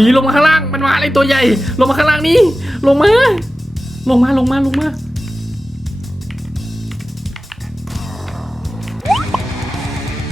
บีลงมาข้างล่างมันมาอะไรตัวใหญ่ ลงมาข้างล่างนี่ลงมา ลงมาลงมาลงมา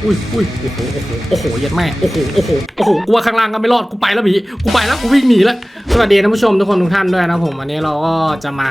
อุ้ยอุ้ยโอ้โหโอ้โหโอ้โหเยัดแม่โอ้โหโอ้โหโอ้โหกูว่าข้างล่างก็ไม่รอดกูไปแล้วบีกูไปแล้วกูวิ่งหนีแล้วสวัสดีท่านผู้ชมทุกคนทุกท่านด้วยนะผมวันนี้เราก็จะมา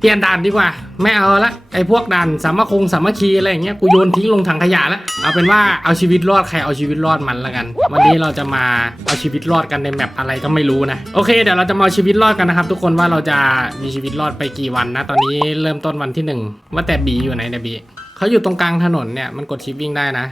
เปลี่ยนด่านดีกว่า ไม่เอาละไอ้พวกด่านสามัคคงสามัคคีอะไรอย่างเงี้ยกูโยนทิ้งลงถังขยะแล้วเอาเป็นว่าเอาชีวิตรอดใครเอาชีวิตรอดมันละกัน วันนี้เราจะมาเอาชีวิตรอดกันในแมปอะไรก็ไม่รู้นะโอเคเดี๋ยวเราจะมาเอาชีวิตรอดกันนะครับทุกคนว่าเราจะมีชีวิตรอดไปกี่วันนะ ตอนนี้เริ่มต้นวันที่หนึ่งว่าแต่บีอยู่ไหนเนี่ยบีเขาอยู่ตรงกลางถนนเนี่ยมันกดชิปวิ่งได้นะ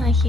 โอเค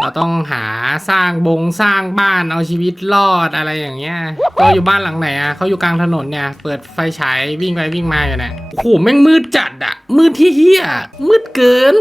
เราต้องหาสร้างบงสร้างบ้านเอาชีวิตรอดอะไรอย่างเงี้ยก็อยู่บ้านหลังไหนอะเขาอยู่กลางถนนเนี่ย เปิดไฟฉายวิ่งไปวิ่งมาอยู่เนี่ยโอ้โหแม่งมืดจัดอะ มืดที่เฮียมืดเกิน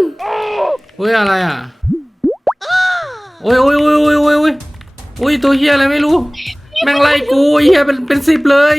เฮ้ยอะไรอะโอ้ยโอ้ยโอ้ยโอ้ยโอ้ยโอ้ยโอ้ยตัวเฮียอะไรไม่รู้ แม่งไล่กูไอ้เฮียเป็นเป็นสิบเลย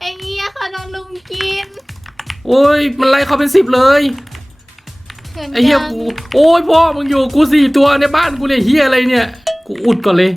ไอ้เงี้ยเขาโดนลุมกิน โอ้ยมันไล่เขาเป็นสิบเลย เห็นไอ้เฮียยังกูโอ้ยพ่อมึงอยู่กูสี่ตัวในบ้านกูเนี่ยเฮียอะไรเนี่ย กูอุดก่อนเลย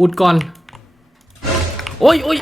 อุดก่อน โอ้ยโอ้ย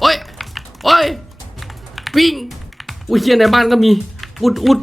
โอ้ยโอ้ยวิ่งอุ้ยเฮียในบ้านก็มี อุดอุด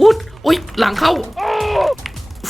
อุดโอ้ยหลังเข้า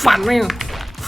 ฟันแม่ง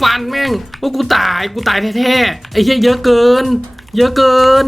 ฟันแม่งว่ากูตายกูตายแท้ๆไอ้เฮียเยอะเกิน เยอะเกิน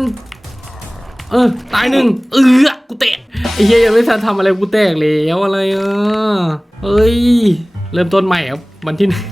เออตายหนึ่งเออกูแตกไอ้เฮียยังไม่ทันทำอะไรกูแตกแล้วอะไรอะ เฮ้ย เริ่มต้นใหม่ครับวันที่หนึ่ง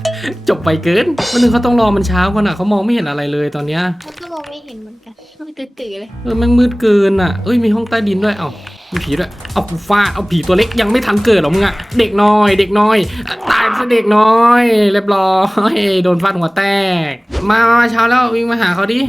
จบไปเกินวันหนึงเขาต้องรอมันเช้าก่อนอะเขามองไม่เห็นอะไรเลยตอนเนี้ยเขาก็มองไม่เห็นเหมือนกันมันตื่นๆเลยเออแม่งมืดเกินอะเอ้ยมีห้องใต้ดินด้วยเอ้ามีผีด้วยเอากูฟาดเอาผีตัวเล็กยังไม่ทันเกิดหรอกมึงอะเด็กน้อย เด็กน้อยอะตายซะเด็กน้อย เรียบร้อยโดนฟาดหัวแตก มามาเช้าแล้ววิ่งมาหาเขาดิ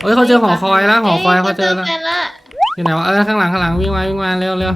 เฮ้ยเขาเจอหอคอยแล้วหอคอยเขาเจอแล้วกันละที่ไหนวะเออข้างหลังข้างหลังวิ่งมาวิ่งมาเร็วเร็ว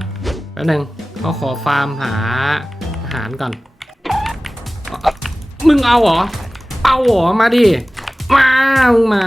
แป๊บหนึง เขาขอฟาร์มหาอาหารก่อนเอาเอามึงเอาเหรอ เอาเหรอ มาดิ มา มึงมา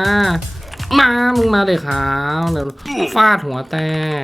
มา มึงมาเลยครับเร็วฟาดหัวแต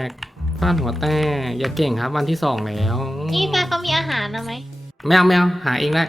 ก ฟาดหัวแตก อย่าเก่งครับวันที่สองแล้ว นี่แฟนเขามีอาหารนะไหมแมวแมวหาเองได้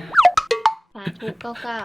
สาธุเก้าเก้า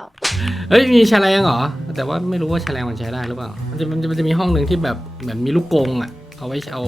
เฮ้ยมีแฉลงเหรอ แต่ว่าไม่รู้ว่าแฉลงมันใช้ได้หรือเปล่า มันจะมันจะมันจะมีห้องหนึ่งที่แบบเหมือนมีลูกกรงอะ เอาไว้เอา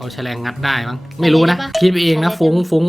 เอาแฉลงงัดได้มั้งไม่รู้นะ คิดไปเองนะฟุ้งฟุ้ง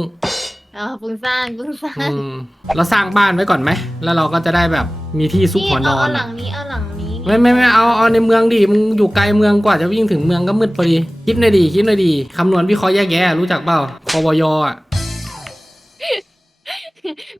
อ๋อปุ้งสร้างปุ้งสร้าอืงมเราสร้างบ้านไว้ก่อนไหมแล้วเราก็จะได้แบบมีที่ซุกนี่หัวนเอาอนเอาหลัอะงนี้เอาหลังนี้ไม่ไม่ไม่เอาเอาในเมืองดิมึงอยู่ไกลเมืองกว่าจะวิ่งถึงเมืองก็มืดพอดีคิดหน่อยดิคิดหน่อยดิคำนวณวิเคราะห์แยกแยะรู้จักเปล่าควยอะ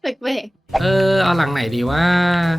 แปลกเออเอาหลังไหนดีว่า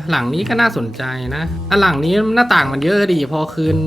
หลังนี้ก็น่าสนใจนะอะหลังนี้หน้าต่างมันเยอะดีพอคืน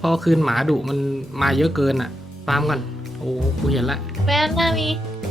พอคืนหมาดุมันมาเยอะเกินอะ ฟาร์มก่อน โอ้กูเห็นละๆแฟนหน้ามี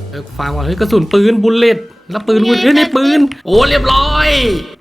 เออกูฟาร์มก่อนเฮ้ยกระสุนปืนบุลเลตแล้วปืนกูนี่ไงเฮ้ยได้ปืน โอ้เรียบร้อย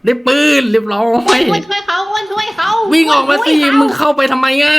ได้ปืนเรียบร้อยอ้วนช่วยเขาอ้วนช่วยเขาวิ่งออกมาสิอ้วนช่วยเขมึงเข้าไปทำไมอะ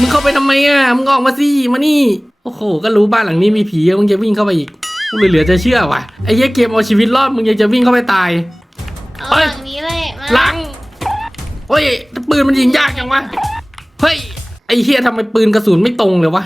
มึงเข้าไปทำไมอะมึงออกมาสิมานี่โอ้โหก็รู้บ้านหลังนี้มีผีมึงจะวิ่งเข้าไปอีกกูเหลือๆจะเชื่อว่ะไอ้เหี้ยเกมเอาชีวิตรอดมึงยังจะวิ่งเข้าไปตายเอาเอ้ยหลังนี้เลยมาหลังโอ้ยปืนมันยิงยากจังวะเฮ้ยไอ้เฮียทำไมปืนกระสุนไม่ตรงเลยวะ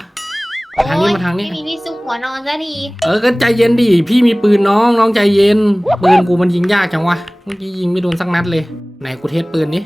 มาทางนี้โอ๊ยมาทางนี้ ไม่มีที่ซุกหัวนอนซะดีเออก็ใจเย็นดิ พี่มีปืนน้องน้องใจเย็น ปืนกูมันยิงยากจังวะ เมื่อกี้ยิงไม่โดนสักนัดเลย ไหนกูเทสปืนนี้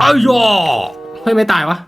อ้ยอเฮ้ยไม่ตายวะ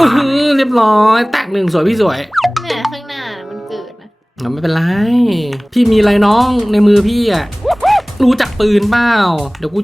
อื้อหือเรียบร้อย แตกหนึ่งสวยพี่สวยเนี่ยข้างหน้ามันเกิดนะเอาไม่เป็นไร พี่มีอะไรน้องในมือพี่อะ รู้จักปืนเปล่า เดี๋ยวกู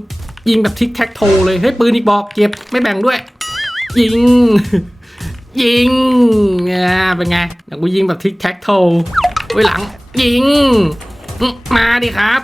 ยิงแบบทิกแท็กโทเลยเฮ้ยปืนอีกบอกเก็บไม่แบ่งด้วย ยิง ยิงเนี่ย เป็นไงเดี๋ยวกูยิงแบบทิกแท็กโทไว้หลัง ยิงอื้อมาดิครับ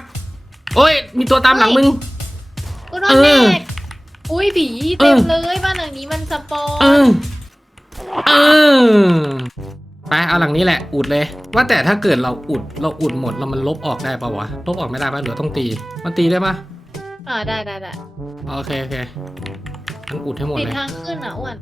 โอ้ย มีตัวตามหลังมึงกูโดนเอแดอกอุ้ยผีเต็มเลยบ้านหลังนี้มันสปอเออเออไปเอาหลังนี้แหละอุดเลย ว่าแต่ถ้าเกิดเราอุดเราอุดหมดแล้วมันลบออกได้ปะวะลบออกไม่ได้ปะหรือต้องตี มันตีได้ปะอ่าได้ได้ได้โอเคโอเค มันอุดให้หมดติดเลยทางขึ้นอะอ้วน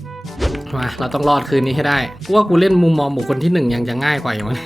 มาเราต้องรอดคืนนี้ให้ได้กูว่ากูเล่นมุมมองบุคคลที่หนึ่งยังจะง่ายกว่าอยู่มั้ง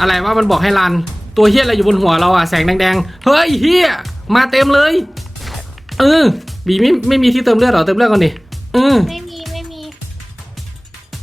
อะไรว่ามันบอกให้รัน ตัวเฮียอะไรอยู่บนหัวเราอะแสงแดงๆ เฮ้ยเฮียมาเต็มเลย เออบีไม่ไม่มีที่เติมเลือดเหรอเติมเลือดก่อนดิเออไม่มีไม่มี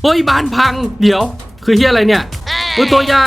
เฮ้ยบ้านพัง เดี๋ยว คือเฮียอะไรเนี่ยอุ้ยตัวใหญ่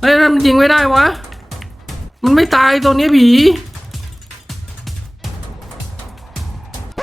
เฮ้ยมันยิงไม่ได้วะ มันไม่ตายตัวนี้ผี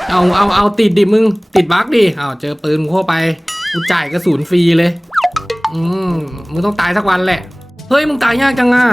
เอาเอาเอาติดดิมึง ติดบั๊กดิเอาเจอปืนมึงเข้าไปกูจ่ายกระสุนฟรีเลย อืมมึงต้องตายสักวันแหละ เฮ้ยมึงตายยากจังอะ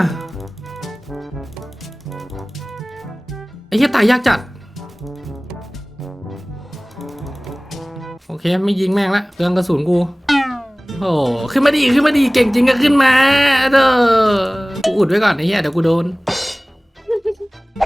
ไอ้เหี้ยตายยากจัด โอเคไม่ยิงแม่งละเปลืองกระสุนกู โอ้โหขึ้นมาดีขึ้นมาดีเก่งจริงก็ขึ้นมาเด้อกูอุดไว้ก่อนไอ้เหี้ยเดี๋ยวกูโดน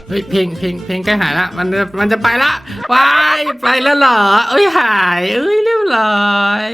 เฮ้ยเพลงเพลงเพลงใกล้หายละมันจะมันจะไปละวายไปแล้วเหรอเอ้ยหายเอ้ยเรียบร้อย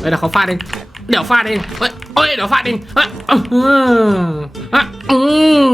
เฮ้ยเดี๋ยวเขาฟาดเองเดี๋ยวฟาดเองเฮ้ยเอ้ยเดี๋ยวฟาดเองเฮ้ยอื้อหืออะอืม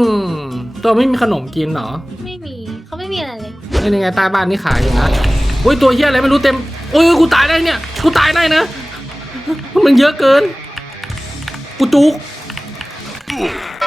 ตัวไม่มีขนมกินเหรอไม่มีเขาไม่มีอะไรเลยเฮ้ยยังไงใต้บ้านนี่ขายอยู่นะโอ้ยตัวเหี้ยอะไรไม่รู้เต็มโอ้ยกูตายได้เนี่ยกูตายได้นะ มันเยอะเกิน กูจุก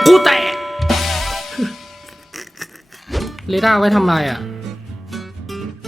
กูแตะเรดาร์ไว้ทำอะไรอะ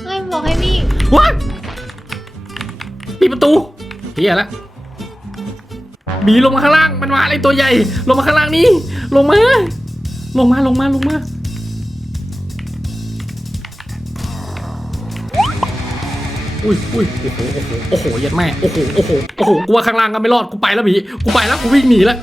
เฮ้ยบอกให้วิ่งว้ายปิดประตูเฮียละบีลงมาข้างล่าง มันมาอะไรตัวใหญ่ ลงมาข้างล่างนี่ ลงมา ลงมา ลงมา ลงมา อุ้ยอุ้ยโอ้โหโอ้โหโอ้โหเยัดแม่โอ้โหโอ้โหโอ้โหกูว่าข้างล่างก็ไม่รอดกูไปแล้วบีกูไปแล้วกูวิ่งหนีแล้ว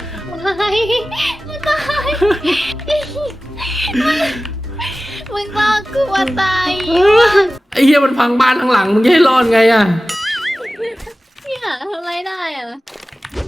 ตายมันตายมึงบอกกูว่าตายไอ้เฮียมันพังบ้านข้างหลังมึงจะให้รอดไงอะเนี่ยทำอะไรได้อะ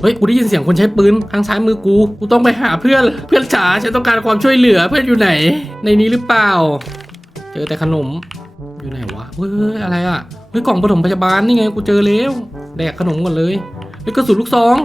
เฮ้ย กูได้ยินเสียงคนใช้ปืนทางซ้ายมือกู กูต้องไปหาเพื่อน เพื่อนจ๋าฉันต้องการความช่วยเหลือ เพื่อนอยู่ไหน ในนี้หรือเปล่า เจอแต่ขนม อยู่ไหนวะเฮ้ยอะไรอะเฮ้ยกล่องปฐมพยาบาลนี่ไงกูเจอแล้วแดกขนมก่อนเลยเฮ้ยกระสุนลูกซอง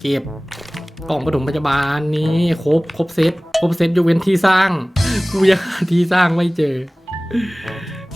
เก็บกล่องปฐมพยาบาลนี่ครบครบเซตครบเซตยกเว้นที่สร้าง กูยังหาที่สร้างไม่เจอ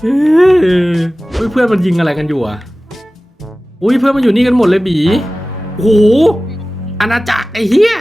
เฮ้ยเพื่อนมันยิงอะไรกันอยู่อะอุ้ยเพื่อนมันอยู่นี่กันหมดเลยบีโอ้โหอาณาจักรไอ้เหี้ย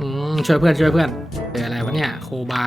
อืมช่วยเพื่อนช่วยเพื่อนเจออะไรวะเนี่ยโคบา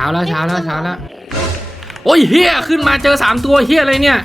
ช้าแล้วเช้าแล้วเช้าแล้วโอ้ยเฮียขึ้นมาเจอสามตัวเฮียอะไรเนี่ย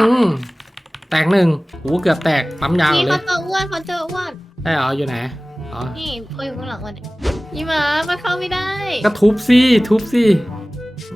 อืมแตกหนึ่งหูเกือบแตกปั๊มยาวนี่เลเขายเจออ้วนเขาเจออ้วนได้เหรออยู่ไหนอ๋อนี่เขาอยู่ข้างหลังมันเนี่ยยี่หมามันเข้าไม่ได้ก็ทุบสิทุบสิ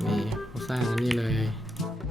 นี่เขาสร้างอันนี้เลย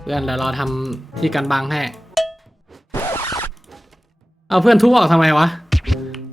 เพื่อนเดี๋ยวเราทำที่กันบังให้เอาเพื่อนทุบออกทำไมวะ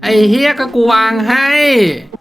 ไอ้เฮียก็กูวางให้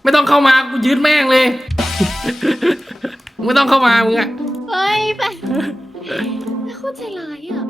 ไม่ต้องเข้ามากูยืดแม่งเลย ไม่ต้องเข้ามามึงอะเฮ้ยไปโคตรใจร้ายอะ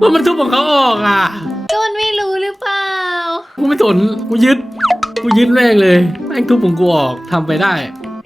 ว่ามันทุบของเขาออกอะก็มันไม่รู้หรือเปล่า กูไม่สนกูยึด กูยึดแม่งเลยแม่งทุบของกูออกทำไปได้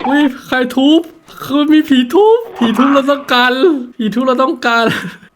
อุ้ยใครทุบคือมีผีทุบผีทุบเราต้องการผีทุบเราต้องการ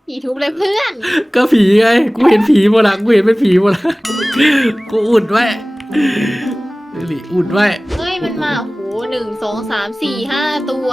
ผีทุบเลยเพื่อน ก็ผีไง กูเห็นผีหมดละกูเห็นเป็นผีหมดละกูอุดไว้ หลีอุดไว้เฮ้ยมันมาโอ้โหหนึ่งสองสามสี่ห้าตัว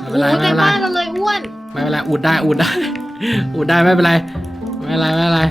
ไม่เป็นไรโอ้ไม่เต็เป็มนไรบ้านเราเลยอ้วนไม่เป็นไรอุดได้อุดได้ อุดได้ไม่เป็นไรไม่เป็นไรไม่เป็นไร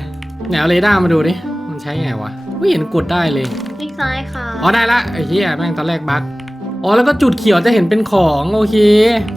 แนวเรดาร์มาดูดิมันใช้ไงวะไม่เห็นกดได้เลย คลิกซ้ายค่ะอ๋อได้ละไอ้เหี้ยแม่งตอนแรกบั๊กอ๋อแล้วก็จุดเขียวจะเห็นเป็นของโอเค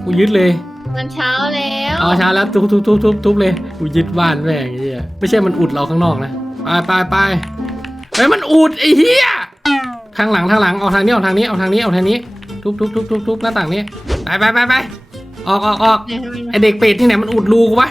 กูยึดเลยมันเช้าแล้วเอาช้าแล้วทุบทุบทุบทุบทุบเลยกูยึดบ้านแม่งไอ้เหี้ยไม่ใช่มันอุดเราข้างนอกนะไปไปไป เฮ้ยมันอุดไอ้เหี้ยทางหลังทางหลังออกทางนี้ออกทางนี้ออกทางนี้ออกทางนี้ทุบทุบทุบทุบทุบหน้าต่างนี้ไปไปไปไปออกออกออกเนี่ยทำไมไอเด็กเป็ดที่ไหนมันอุดรูกูวะ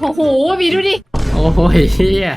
โอ้โหบีดูดิโอ้โหเฮีย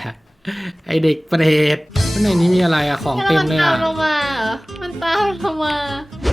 ไอเด็กเปรตข้างในนี้มีอะไรอะของแล้วเต็มมันเลยตามอะเรามาเหรอมันตามเรามา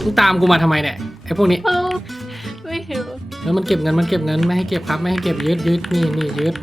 มึงตามกูมาทำไมเนี่ยไอพวกนี้เออไม่รู้แล้วมันเก็บเงินมันเก็บเงินไม่ให้เก็บครับไม่ให้เก็บยึดยึดนี่นี่ยึด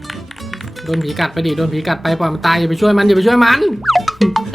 โดนผีกัดไปดิโดนผีกัดไปปล่อยมันตายอย่าไปช่วยมันอย่าไปช่วยมัน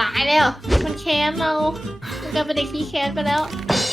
ตายแล้ว มันแค้นเรา มันกลายเป็นเด็กขี้แค้นไปแล้ว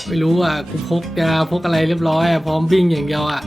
ไม่รู้อะกูพกยาพกอะไรเรียบร้อยอะพร้อมวิ่งอย่างเดียวอะ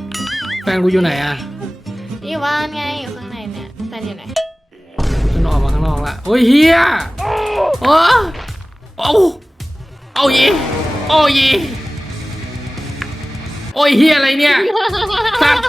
แฟนกูอยู่ไหนอะนี่บ้านไงอยู่ข้างในเนี่ยแต่อยู่ไหนฉันออกมาข้างนอกละโอ้ยเฮียโอ้เอาเอายีโอ้ยีโอ้ยเฮียอะไรเนี่ยสัตว์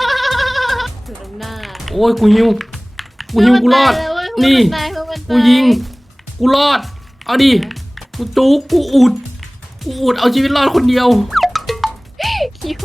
ถือน้ำหน้า โอ้ยกูหิว กูหิวกูรอด นี่ กูยิง กูรอด เอาดิ กูจูกกูอุด กูอุดเอาชีวิตรอดคนเดียว คิว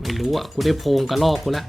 ไม่รู้อะ กูได้โพงกระลอกกูละ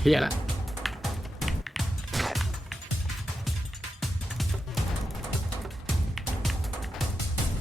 เฮียละ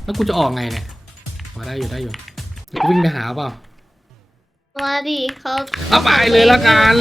แล้วกูจะออกไงเนี่ยมาได้อยู่ได้อยู่เดี๋ยวกูวิ่งไปหาเปล่า มาดิเขาเอาไปเลยละกัน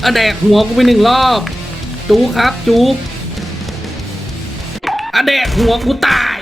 เอาแดกหัวกูไปหนึ่งรอบ จูครับจูเอาแดกหัวกูตาย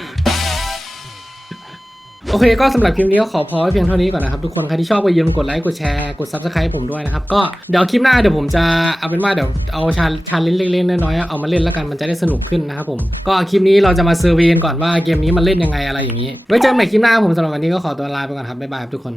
โอเคก็สำหรับคลิปนี้ก็ขอพอไว้เพียงเท่านี้ก่อนนะครับ ทุกคนใครที่ชอบก็อย่าลืมกดไลค์กดแชร์กด subscribe ผมด้วยนะครับ ก็เดี๋ยวคลิปหน้าเดี๋ยวผมจะเอาเป็นว่าเดี๋ยวเอาชาชาเล่นเล็กๆน้อยๆเอามาเล่นแล้วกันมันจะได้สนุกขึ้นนะครับผมก็คลิปนี้เราจะมาเซอร์เวยก่อนว่าเกมนี้มันเล่นยังไงอะไรอย่างนี้ไว้เจอกันใหม่คลิปหน้าผมสำหรับวันนี้ก็ขอตัวลาไปก่อนครับบ๊ายบายครับทุกคน